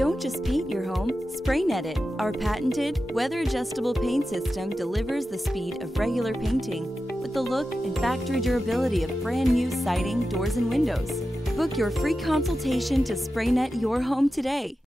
Don't just paint your home, Spray-Net it. Our patented, weather adjustable paint system delivers the speed of regular painting with the look and factory durability of brand new siding, doors, and windows. Book your free consultation to Spray-Net your home today.